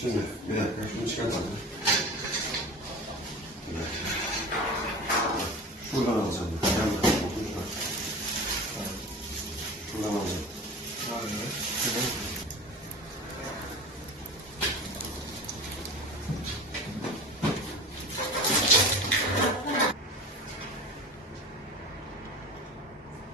Şimdi bir dakika şunu çıkartalım. Bir dakika. Şuradan alacağım. Gel bakalım. Şuradan. Şuradan alacağım.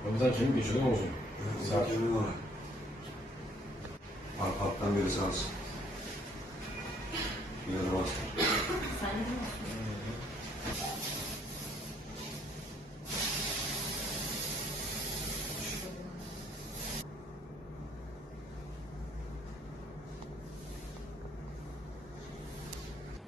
Komutan şimdi geçiyor mu olsun? Sakin ol. Alt alttan birisi alsın. Bir yere bastır.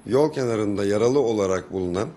Yol kenarında yaralı olarak bulunan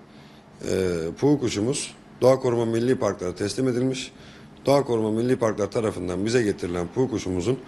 e, puğu kuşumuz Doğa Koruma Milli Parklara teslim edilmiş. Doğa Koruma Milli Parklar tarafından bize getirilen puğu kuşumuzun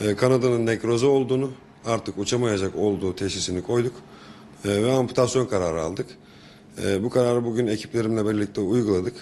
e, kanadının nekrozu olduğunu, artık uçamayacak olduğu teşhisini koyduk e, ve amputasyon kararı aldık. E, bu kararı bugün ekiplerimle birlikte uyguladık.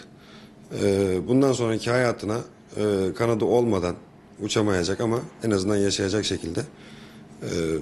E, bundan sonraki hayatına e, kanadı olmadan uçamayacak ama en azından yaşayacak şekilde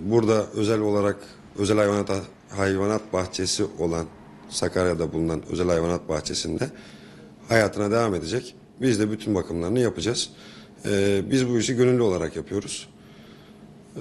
burada özel olarak özel hayvanat hayvanat bahçesi olan Sakarya'da bulunan özel hayvanat bahçesinde hayatına devam edecek. Biz de bütün bakımlarını yapacağız. Ee, biz bu işi gönüllü olarak yapıyoruz. Ee,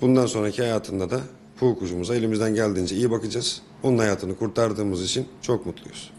bundan sonraki hayatında da Puğ kuşumuza elimizden geldiğince iyi bakacağız. Onun hayatını kurtardığımız için çok mutluyuz.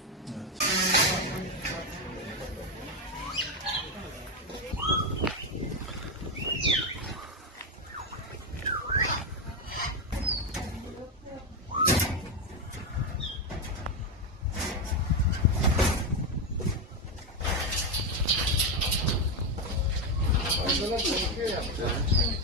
Benim